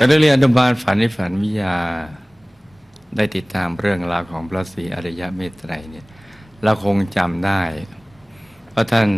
แต่ได้เรียนอนุบาลฝันในฝันวิทยา ได้ติดตามเรื่องราวของพระศรีอริยเมตไตรเนี่ยเราคงจำได้ว่าท่าน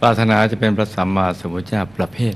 ปรารถนาจะเป็นพระสัมมาสัมพุทธเจ้าประเภท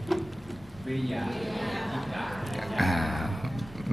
อ่า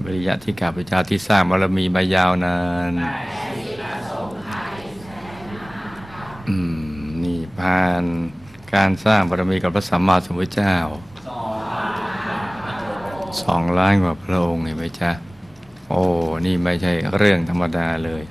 วิริยะที่กาพระเจ้าที่สร้างบารมีมายาวนานอืมนี่ผ่านการสร้างบารมีกับพระสัมมาสัมพุทธเจ้า สองล้านกว่าพระองค์เห็นไหมจ๊ะ โอ้ นี่ไม่ใช่เรื่องธรรมดาเลย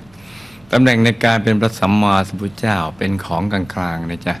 ตำแหน่งในการเป็นพระสัมมาสัมพุทธเจ้าเป็นของกลางๆนะจ๊ะ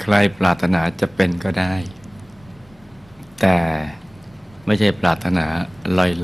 ใครปรารถนาจะเป็นก็ได้ แต่ไม่ใช่ปรารถนา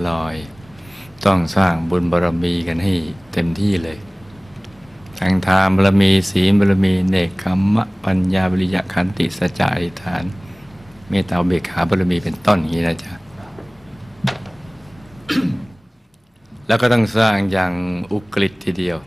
ลอยๆ ต้องสร้างบุญบารมีกันให้เต็มที่เลยทั้งทานบารมีศีลบารมีเนกขมมะปัญญาวิริยะขันติสัจจะอธิฐาน เมตตาเบกขาบารมีเป็นต้นอย่างนี้นะจ๊ะแล้วก็ต้องสร้างอย่างอุกฤษทีเดียว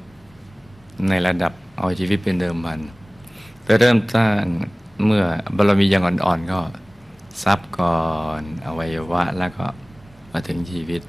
ในระดับเอาชีวิตเป็นเดิมพันแต่เริ่มสร้างเมื่อบารมียังอ่อนๆก็ซับก่อนอวัยวะแล้วก็มาถึงชีวิต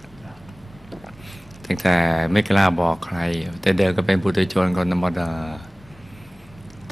ตั้งแต่ไม่กล้าบอกใคร แต่เดิมก็เป็นปุถุชนคนธรรมดา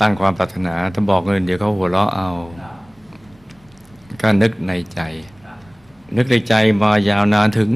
ตั้งความปรารถนาถ้าบอกเงินเดี๋ยวเขาหัวเราะเอา ก็นึกในใจ นึกในใจมายาวนานถึง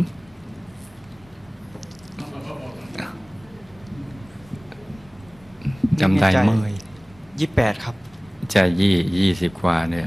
จำได้ไหมยี่แปดครับจะยี่ยี่สิบกว่าเนี่ย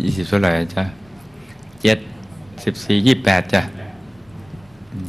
ยี่สิบเท่าไหร่จ๊ะเจ็ดสิบสี่ยี่แปดจ้ะ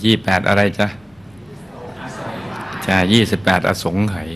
ยี่แปดอะไรจ๊ะจ้ะยี่สิบแปดอสงไขย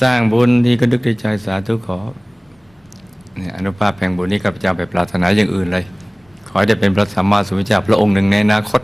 สร้างบุญที่ก็นึกในใจสาธุขอเนี่ย อนุภาพแห่งบุญนี้ข้าพเจ้าไปปรารถนาอย่างอื่นเลย ขอให้ได้เป็นพระสัมมาสัมพุทธเจ้าพระองค์หนึ่งในอนาคต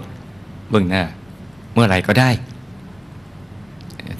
เบื้องหน้า เมื่อไหร่ก็ได้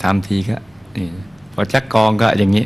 ทำทีก็นี่พอจักกองก็อย่างนี้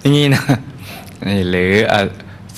อย่างนี้นะนี่หรือ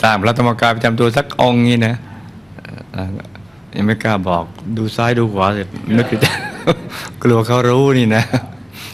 สร้างพระธรรมกายประจำตัวสักองค์นี้นะยังไม่กล้าบอกดูซ้ายดูขวาเสร็จนึกถึงกลัวเขารู้นี่นะ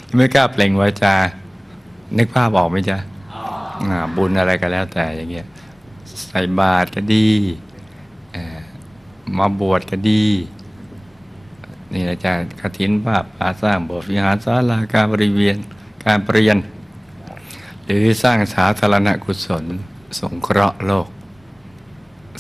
ยังไม่กล้าเปล่งวาจานึกภาพออกไหมจ๊ะ บุญอะไรก็แล้วแต่อย่างเงี้ยใส่บาตรก็ดีมาบวชก็ดี นี่อาจารย์กฐินภาพอาสร้างโบสถ์วิหารศาลาการบริเวณการเปลี่ยน หรือสร้างสาธารณกุศล สงเคราะห์โลก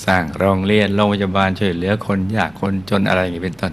สร้างโรงเรียนโรงพยาบาลช่วยเหลือคนยากคนจนอะไรอย่างนี้เป็นต้น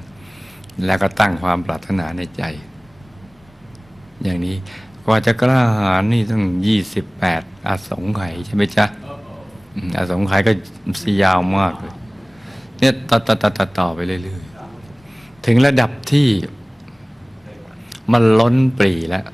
แล้วก็ตั้งความปรารถนาในใจ อย่างนี้ กว่าจะกล้าหาญนี่ต้องยี่สิบแปดอาสงไขยใช่ไหมจ๊ะอาสงไขยก็สียาวมากเลย เนี่ยต่อต่อต่อต่อต่อไปเรื่อยๆ ถึงระดับที่มันล้นปรีแล้ว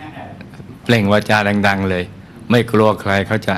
เปล่งวาจาดัง ๆ เลย ไม่กลัวใครเขาจะ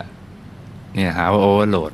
เนี่ยหาว่าโอเวอร์โหลด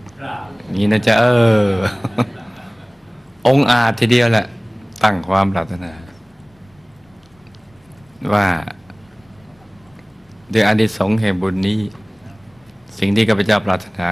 อย่นี้นะจ๊ะเออ องอาจทีเดียวแหละ ตั้งความปรารถนา ว่า ด้วยอานิสงส์แห่งบุญนี้ สิ่งที่ข้าพเจ้าปรารถนา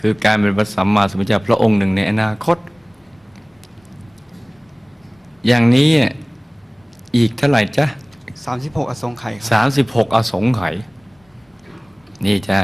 คือการเป็นพระสัมมาสัมพุทธเจ้าพระองค์หนึ่งในอนาคต อย่างนี้อีกเท่าไหร่จ๊ะสามสิบหกอสงไขยคสารับมสิบหกอสงไขยนี่จ้ะ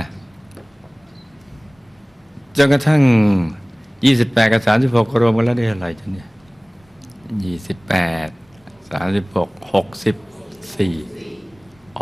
จนกระทั่งยี่สิบแปดกับสามสิบหกรวมกันแล้วได้อะไรจ๊ะเนี่ยยี่สิบแปดสามสิบหกหกสิบสี่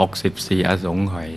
หกสิบสี่อสงไขย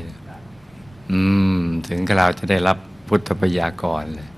อืม ถึงกเราจะได้รับพุทธปยากรเลย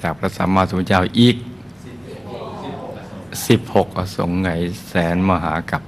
จากพระสัมมาสัมพุทธเจ้าอีกสิบหกอสงไขยแสนมหากับ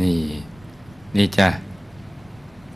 นี่ นี่จ้ะ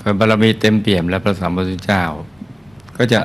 พระบารมีเต็มเปี่ยมแล้วพระสัมมาสัมพุทธเจ้า ก็จะ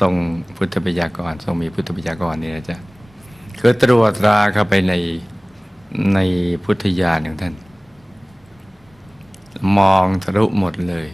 ทรงพุทธปยากร ทรงมีพุทธปยากรนี่นะจ๊ะคือตรวจตราเข้าไปใน ในพุทธญาณของท่าน มองทะลุหมดเลย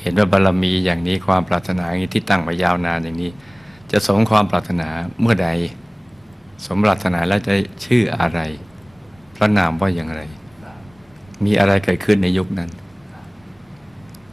เห็นว่าบารมีอย่างนี้ความปรารถนาอย่างนี้ที่ตั้งมายาวนานอย่างนี้ จะสมความปรารถนาเมื่อใด สมปรารถนาแล้วจะชื่ออะไร พระนามว่าอย่างไร มีอะไรเกิดขึ้นในยุคนั้น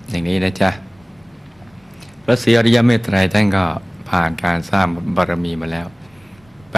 อย่างนี้นะจ๊ะพระศรีอริยเมตไตรท่านก็ผ่านการสร้างบารมีมาแล้ว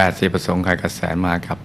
80ประสงค์ขายกระแสมาครับ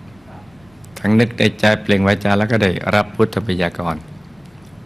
ทั้งนึกในใจเปล่งวาจาแล้วก็ได้รับพุทธปิยากร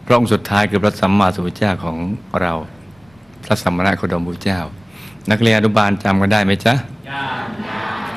พระองค์สุดท้ายคือพระสัมมาสัมพุทธเจ้าของเรา พระสัมมาสัมพุทธพุทธเจ้า นักเรียนอนุบาลจำกันได้ไหมจ๊ะ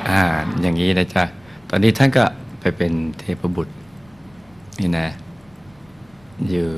อ่าอย่างนี้นะจ๊ะตอนนี้ท่านก็ไปเป็นเทพบุตรนี่นะ อยู่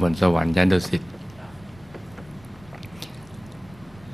บนสวรรค์ยันดุสิต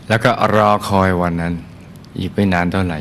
แล้วก็รอคอยวันนั้น อีกไม่นานเท่าไหร่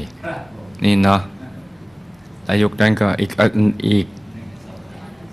นี่เนาะอายุคนั้นก็อีกอันอีก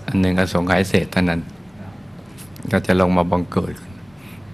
อันหนึ่งอสงไขยเศษเท่านั้น ก็จะลงมาบังเกิด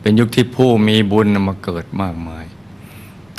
เป็นยุคที่ผู้มีบุญมาเกิดมากมาย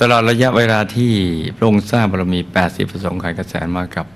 ตลอดระยะเวลาที่พระองค์สร้างบารมี 80ประสงค์ไขยกระแสนมากับ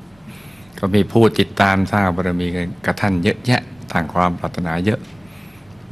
ก็มีผู้ติดตามสร้างบารมีกันกับท่านเยอะแยะต่างความปรารถนาเยอะ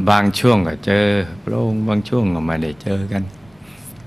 บางช่วงก็เจอพระองค์บางช่วงก็ไม่ได้เจอกัน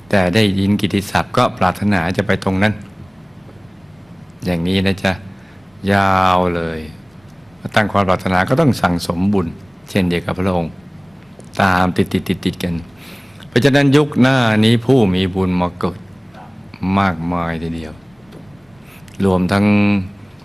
แต่ได้ยินกิติศัพท์ก็ปรารถนาจะไปตรงนั้น อย่างนี้นะจ๊ะ ยาวเลยตั้งความปรารถนาก็ต้องสั่งสมบุญ เช่นเดียวกับพระองค์ ตามติดติดติดติดกัน เพราะฉะนั้นยุคหน้านี้ผู้มีบุญมาเกิดมากมายทีเดียว รวมทั้ง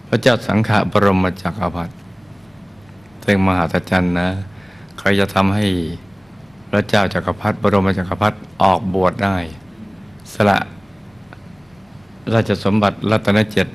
พระเจ้าสังฆบรมจักรพรรดิซึ่งมหาศจรรย์นะ ใครจะทำให้ ระเจ้าจักรพรรดิบรมจักรพรรดิออกบวชได้ สละราชสมบัติรัตนเจ็ด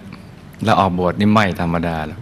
และออกบวชนี่ไม่ธรรมดาแล้ว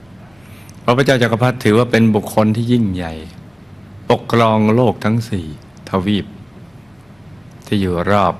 เพราะพระเจ้าจักรพรรดิถือว่าเป็นบุคคลที่ยิ่งใหญ่ ปกครองโลกทั้งสี่ทวีป ที่อยู่รอบ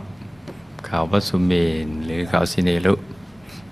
เขาพระสุเมนหรือเขาสิเนรุ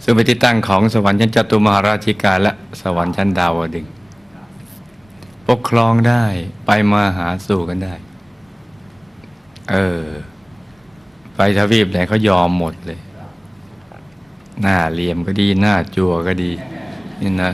ซึ่งเป็นที่ตั้งของสวรรค์ชั้นจตุมหาราชิกาและสวรรค์ชั้นดาวดึง ปกครองได้ไปมาหาสู่กันได้ เออ ไปทวีปไหนเขายอมหมดเลย หน้าเหลี่ยมก็ดี หน้าจั่วก็ดี นี่นะ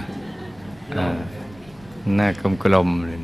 หน้ากลมๆเลย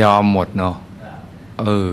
ยอมหมดเนาะเออ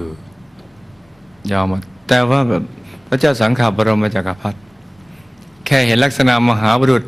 ยอมหมด แต่ว่าแบบพระเจ้าสังขารบรมจักรพรรดิแค่เห็นลักษณะมหาบุรุษ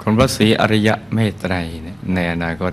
ของพระศรีอริยะเมตไตรในอนาคต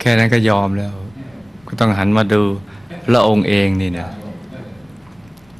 แค่นั้นก็ยอมแล้ว ก็ต้องหันมาดูพระองค์เองนี่นะ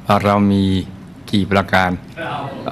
ว่าเรามีกี่ประการ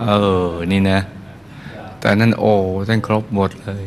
เออ นี่นะ แต่นั่นโอ้ท่านครบหมดเลย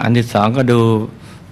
อันที่สองก็ดู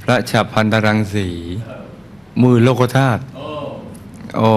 พระฉับพันตรังสี มือโลกธาตุโอ้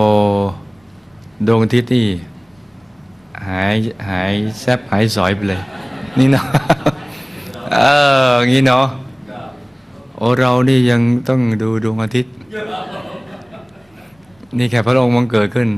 ดวงอาทิตย์นี่ หายหายแซบหายสอยไปเลย นี่เนาะเออ งี้เนาะ โอเรานี่ยังต้องดูดวงอาทิตย์ นี่แค่พระองค์มังเกิดขึ้น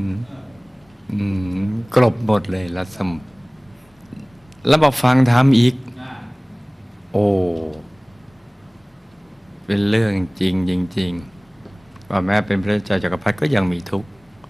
กลบหมดเลยรัศมแล้วบอกฟังทำอีก โอ้เป็นเรื่องจริงจริงๆว่าแม้เป็นพระเจ้าจักรพรรดิก็ยังมีทุกข์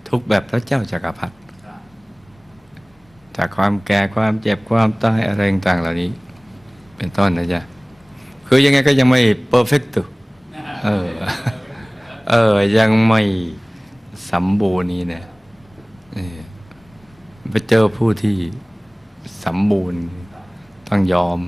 ทุกแบบพระเจ้าจักรพรรดิจากความแก่ความเจ็บความตายอะไรต่างเหล่านี้ เป็นต้นนะจ๊ะ คือยังไงก็ยังไม่เพอร์เฟกต์ตัวเออ เออ ยังไม่สมบูรณ์นี่นะเออไปเจอผู้ที่สมบูรณ์ ต้องยอม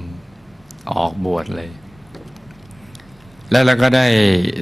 ออกบวชเลย แล้วเราก็ได้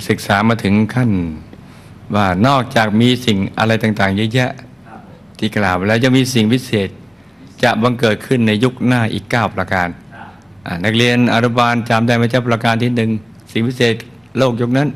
ศึกษามาถึงขั้น ว่านอกจากมีสิ่งอะไรต่างๆ เยอะแยะ ที่กล่าวไปแล้วจะมีสิ่งพิเศษจะบังเกิดขึ้นในยุคหน้าอีก 9 ประการอ่า นักเรียนอนุบาลจำได้ไหมเจ้าประการที่หนึ่งสิ่งพิเศษโลกยุคนั้น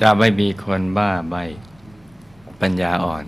จะไม่มีคนบ้าใบปัญญาอ่อน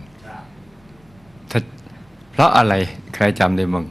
เพราะอะไรใครจำได้บ้าง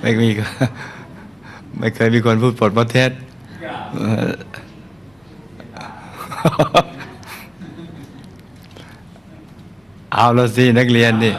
ไม่มีไม่เคยมีคนพูดปลดประเทศ เอาละสินักเรียนนี่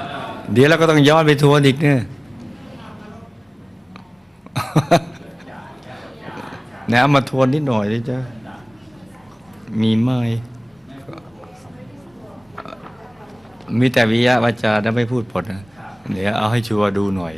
เดี๋ยวเราก็ต้องย้อนไปทวนอีกเนี่ยนะมาทวนนิดหน่อยดิจ้ะมีไหมมีแต่วิยะวาจาแล้วไม่พูดปดนะเดี๋ยวเอาให้ชัวร์ดูหน่อย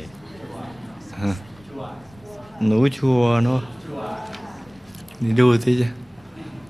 หนูชัวร์เนาะนี่ดูสิจ้ะ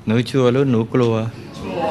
หนูชัวร์หรือหนูกลัว ชัว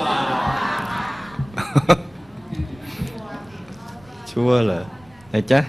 ร์เหรอไหนจ๊ะ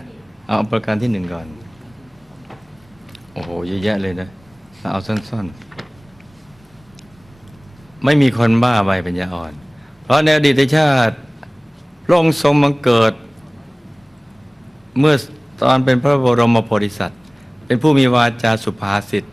เอาประการที่หนึ่งก่อน โอ้โหเยอะแยะเลยนะ เอาสั้นๆ ไม่มีคนบ้าใบปัญญาอ่อน เพราะในอดีตชาติพระองค์ทรงบังเกิด เมื่อตอนเป็นพระบรมโพธิสัตว์ เป็นผู้มีวาจาสุภาษิต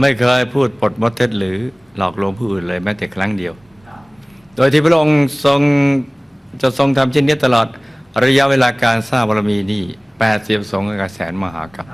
ไม่เคยพูดปดมดเท็จหรือหลอกลวงผู้อื่นเลยแม้แต่ครั้งเดียว โดยที่พระองค์ทรงจะทรงทำเช่นนี้ตลอด ระยะเวลาการสร้างบารมีนี่แปดสิบสองกแสนมหากับ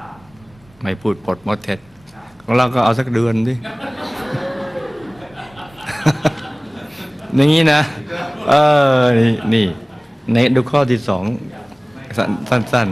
ไม่พูดปดมดเท็จของเราก็เอาสักเดือนดิอย่างนี้นะ เออ นี่นี่ในดูข้อที่สองสันสั้น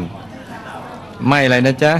ๆ ไม่อะไรนะจ๊ะ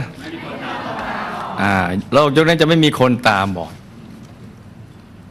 อ่าโลกยุคนั้นจะไม่มีคนตาบอด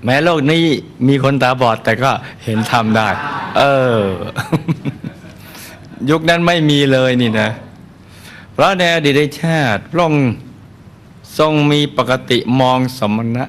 แม้โลกนี้มีคนตาบอด แต่ก็เห็นทำได้ เออ ยุคนั้นไม่มีเลยนี่นะ เพราะในอดีตชาติพระองค์ทรงมีปกติมองสมณะ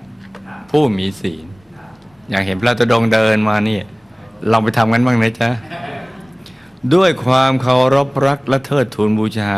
ผู้มีศีล อย่างเห็นพระตดงเดินมานี่ลองไปทำกันบ้างนะจ๊ะ ด้วยความเคารพรักและเทิดทูนบูชา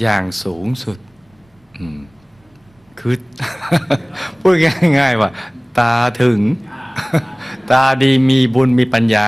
อย่างสูงสุดคือพูดง่าย ๆ ว่า ตาถึง ตาดีมีบุญมีปัญญา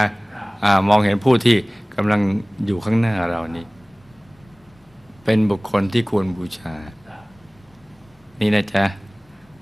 มองเห็นผู้ที่ กำลังอยู่ข้างหน้าเรานี่เป็นบุคคลที่ควรบูชา นี่นะจ๊ะ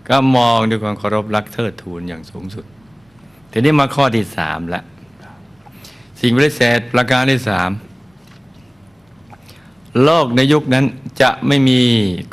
ก็มองด้วยความเคารพรักเทิดทูนอย่างสูงสุด ทีนี้มาข้อที่สามละ สิ่งวิเศษประการที่สามโลกในยุคนั้นจะไม่มี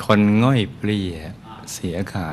คนง่อยเปลี่ยเสียขา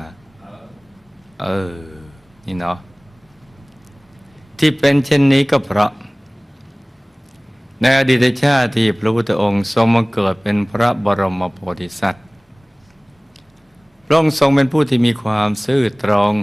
เออ นี่เนาะที่เป็นเช่นนี้ก็เพราะ ในอดีตชาติที่พระพุทธองค์ทรงมาเกิดเป็นพระบรมโพธิสัตว์ พระองค์ทรงเป็นผู้ที่มีความซื่อตรง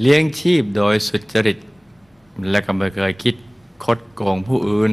เลี้ยงชีพโดยสุจริต และก็ไม่เคยคิดคดโกงผู้อื่น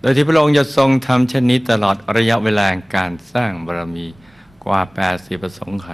โดยที่พระองค์จะทรงทำเช่นนี้ตลอดระยะเวลาการสร้างบารมีกว่า 80 ประสงค์ไข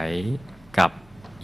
กับ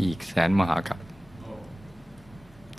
อีกแสนมหากับ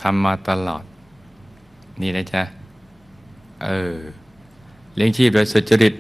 ทำมาตลอด นี่นะจ๊ะ เออ เลี้ยงชีพโดยสุจริต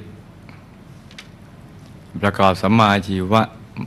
ประกอบสัมมาชีวะ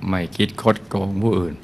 ไม่คิดคดโกงผู้อื่น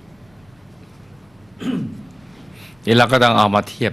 นี่เราก็ต้องเอามาเทียบ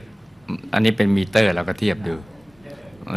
อันนี้เป็นมีเตอร์เราก็เทียบดู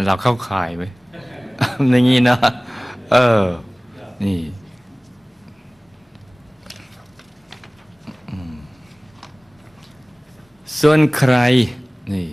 เราเข้าข่ายไหมอย่างนี้นะ เออ นี่ส่วนใครนี่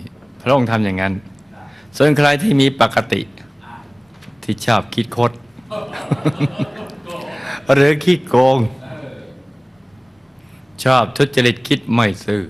ระองค์ทำอย่างนั้น ส่วนใครที่มีปกติที่ชอบคิดคด หรือคิดโกง ชอบทุจริตคิดไม่ซื่อ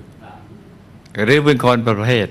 หรือเป็นคนประเภท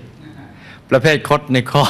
ประเภทคดในข้อ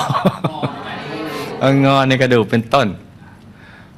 องอในกระดูกเป็นต้น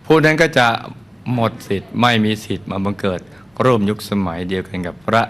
ผู้นั้นก็จะหมดสิทธิ์ไม่มีสิทธิ์มาบังเกิด ร่วมยุคสมัยเดียวกันกับพระ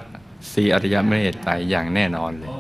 ศรีอริยเมตไตรอย่างแน่นอนเลย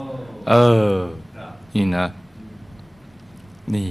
เออ นี่นะ นี่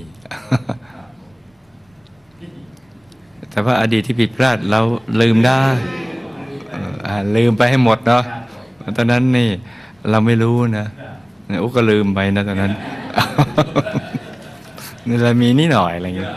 แต่ว่าอดีตที่ผิดพลาดเราลืมได้ลืมไปให้หมดเนาะตอนนั้นนี่เราไม่รู้นะอุก็ลืมไปนะตอนนั้นเรามีนิดหน่อยอะไรเงี้ย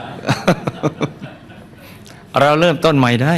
เราเริ่มต้นใหม่ได้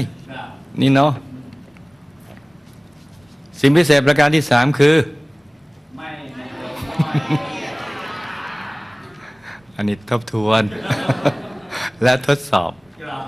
นี่เนาะสิ่งพิเศษประการที่สามคือ นนี้ทบทวน และทดสอบ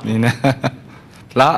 นี่นะเพราะ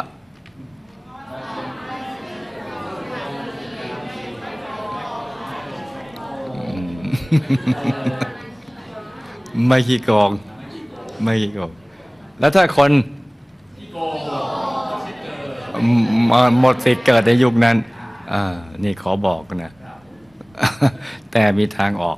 ไม่ขี้โกงไม่ขี้โกงแล้วถ้าคนหมดสิทธิ์เกิดในยุคนั้นนี่ขอบอกนะ แต่มีทางออก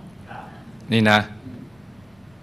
นี่นะ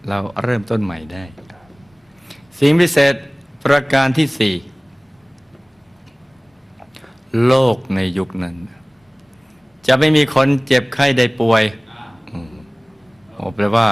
เราเริ่มต้นใหม่ได้ สิ่งพิเศษประการที่สี่โลกในยุคนั้น จะไม่มีคนเจ็บไข้ได้ป่วยอโอ้แปลว่า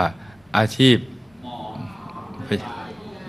อาชีพ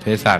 เภสัช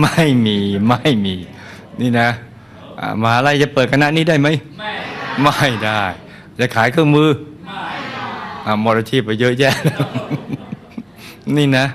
ไม่มีไม่มี นี่นะอ่ามหาลัยจะเปิดคณะนี้ได้ไหม ไม่ได้ จะขายเครื่องมือ มรอาชีพไปเยอะแยะ นี่นะ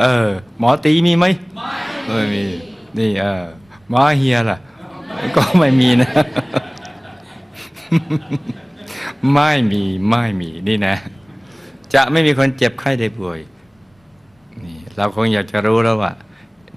เออ หมอตีมีไหมไม่มี นี่เออหมอเฮียล่ะ ก็ไม่มีนะ ไม่มีไม่มีนี่นะ จะไม่มีคนเจ็บไข้ได้ป่วย นี่เราคงอยากจะรู้แล้วว่า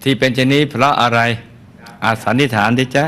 ที่เป็นเช่นนี้เพราะอะไรอาสันนิฐานดิจ๊ะ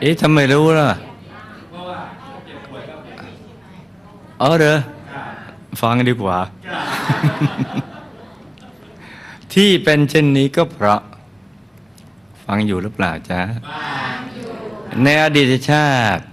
เอ๊ะทำไมรู้ล่ะ เออเด้อฟังดีกว่า ที่เป็นเช่นนี้ก็เพราะ ฟังอยู่หรือเปล่าจ๊ะในอดีตชาติ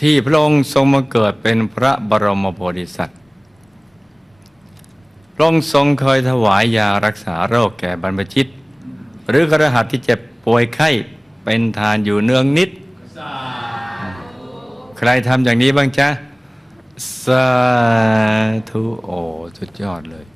ที่พระองค์ทรงมาเกิดเป็นพระบรมโพธิสัตว์พระองค์ทรงเคยถวายยารักษาโรคแก่บรรพชิต หรือกระหัตที่เจ็บป่วยไข้เป็นทานอยู่เนืองนิด ใครทำอย่างนี้บ้างจ๊ะ สาธุโอ้สุดยอดเลย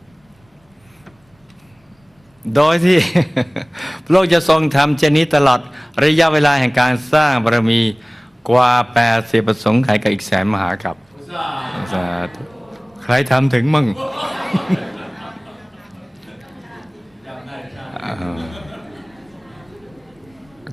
โดยที่พระองค์จะทรงทำเช่นนี้ตลอดระยะเวลาแห่งการสร้างบารมีกว่า80ประสงค์ไขกับอีกแสนมหากับสาธุใครทำถึงมั่ง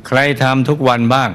ใครทำทุกวันบ้าง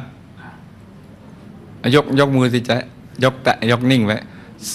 ยกยกมือสิจ๊ะยกแตะยกนิ่งไว้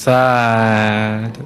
สาธุ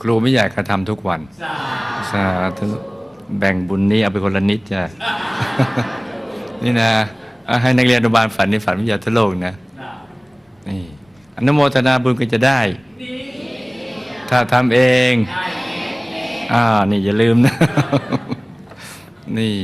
ครูไม่อยากกระทำทุกวัน สาธุแบ่งบุญนี้เอาไปคนละนิดจ้ะนี่นะ ให้นักเรียนอนุบาลฝันในฝันวิทยาทโลกนะ นี่อนุโมทนาบุญก็จะได้ ถ้าทำเองอ่านี่อย่าลืมนะ นี่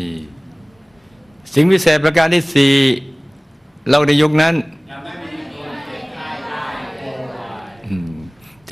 สิ่งพิเศษประการที่สี่เราในยุคนั้นอืม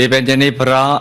ที่เป็นเช่นนี้เพราะ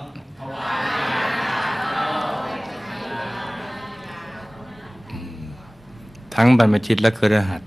ทั้งบรรพชิตและเครือหัด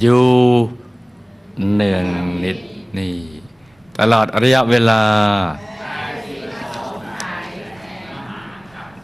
อยู่เนืองนิดนี่ตลอดระยะเวลา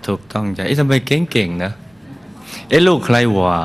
ถูกต้องจ้ะเอ๊ะทำไมเก่งๆนะเอ๊ะลูกใครวะ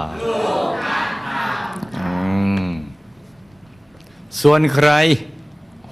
ส่วนใคร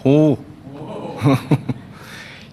หู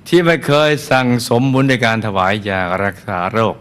ที่ไม่เคยสั่งสมบุญในการถวายยารักษาโรค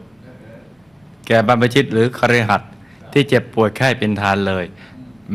แก่บรรพชิตหรือคฤหัสถ์ที่เจ็บป่วยไข้เป็นทานเลย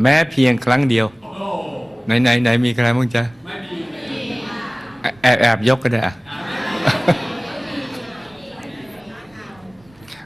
แม้เพียงครั้งเดียว ไหนไหนไหนมีใครบ้างจ๊ะแอบแอบยกก็ได้อะ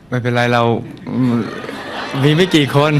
ไม่เป็นไรเรามมีไม่กี่คน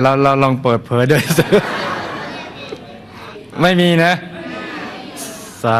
เราเราลองเปิดเผยด้วยสิ ไม่มีนะ สา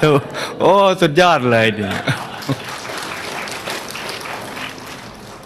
ธุ โอ้ สุดยอดเลยดิ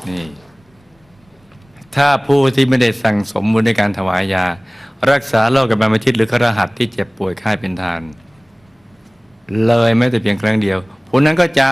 นี่ ถ้าผู้ที่ไม่ได้สั่งสมบุญในการถวายยา รักษาโรคกับบรรพชิตหรือครหัสที่เจ็บป่วยไข้เป็นทาน เลยแม้แต่เพียงครั้งเดียวผู้นั้นก็จะ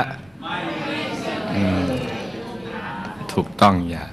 ถูกต้องอย่า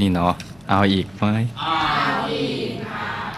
นี่เนาะ เอาอีกไหม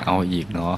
เอาอีกเนาะ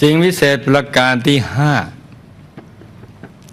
สิ่งวิเศษประการที่ห้า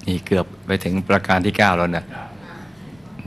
นี่เกือบไปถึงประการที่เก้าแล้วนะ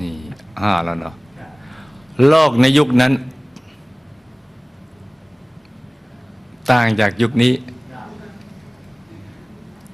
นี่ห้าแล้วเนาะโลกในยุคนั้น ต่างจากยุคนี้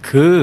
คือ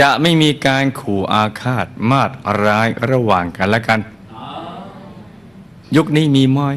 จะไม่มีการขู่อาฆาตมาดร้ายระหว่างกันและกัน ยุคนี้มีม้อย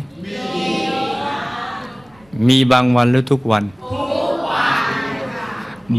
มีบางวันหรือทุกวัน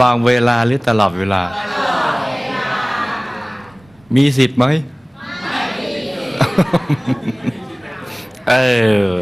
บางเวลาหรือตลอดเวลา มีสิทธิ์ไหมเออ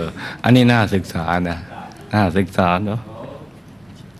อันนี้น่าศึกษานะ น่าศึกษาเนาะ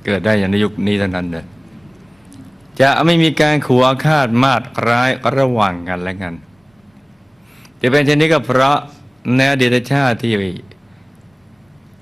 เกิดได้อย่างในยุคนี้เท่านั้นเลยจะไม่มีการขู่อาฆาตมาดร้ายระหว่างกันและกัน จะเป็นเช่นนี้ก็เพราะในอดีตชาติที่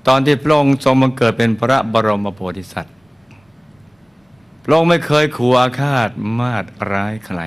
ตอนที่พระองค์ทรงมาเกิดเป็นพระบรมโพธิสัตว์ พระองค์ไม่เคยขู่อาฆาตมาดร้ายใคร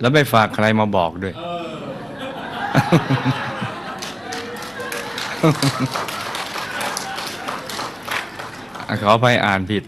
แล้วไม่ฝากใครมาบอกด้วย ขอไปอ่านผิด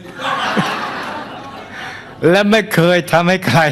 และไม่เคยทำให้ใคร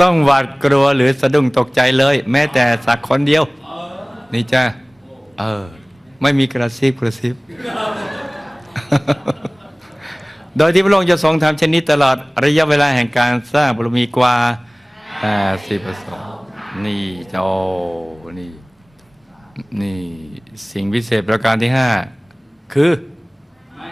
ต้องหวาดกลัวหรือสะดุ้งตกใจเลย แม้แต่สักคนเดียว นี่จ้าเออ ไม่มีกระซิบกระซิบ โดยที่พระองค์จะทรงทำเช่นนี้ตลอดระยะเวลาแห่งการสร้างบารมีกว่า80ประสงค์นี่เจ้านี่นี่สิ่งพิเศษประการที่ห้าคือ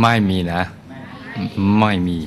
ไม่มีนะ ไม่มี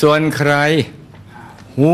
ส่วนใคร หู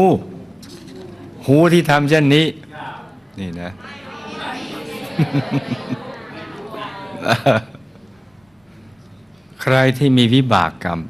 หูที่ทำเช่นนี้ นี่นะ ใครที่มีวิบากกรรม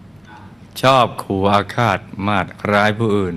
ชอบขู่อาฆาตมาดร้ายผู้อื่น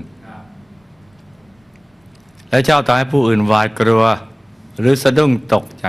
และชอบทำให้ผู้อื่นหวาดกลัว หรือสะดุ้งตกใจ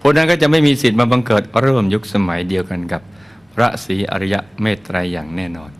ผู้นั้นก็จะไม่มีสิทธิ์มาบังเกิดร่วมยุคสมัยเดียวกันกับ พระศรีอริยะเมตไตรยอย่างแน่นอน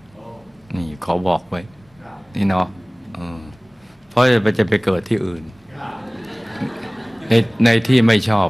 นี่ขอบอกไว้ นี่เนาะ เพราะจะไปจะไปเกิดที่อื่น ในในที่ไม่ชอบ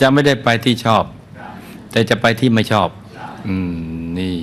จะไม่ได้ไปที่ชอบ แต่จะไปที่ไม่ชอบ อืม นี่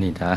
นี่นะ